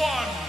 one.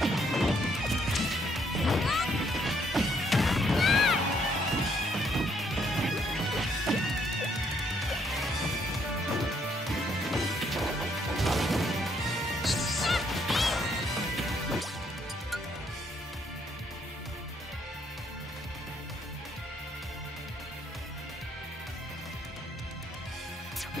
Game.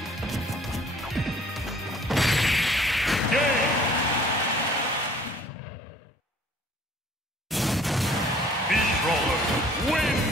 Beach Roller wins.